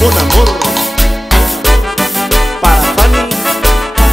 con amor. Para Fanny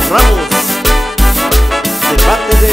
Ramos, de parte de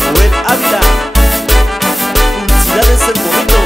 Joel Ávila, Publicidades El Momento.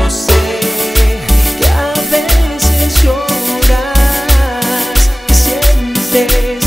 Yo sé que a veces lloras, y sientes.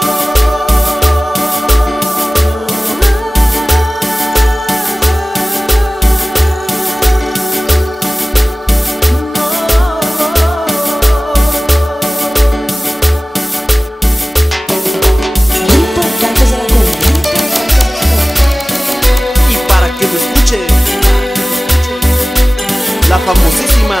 famosísima.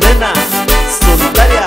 Nena Solidaria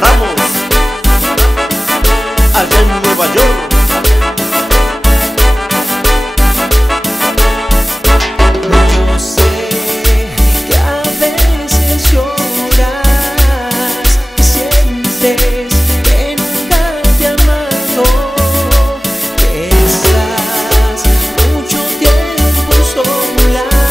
Ramos.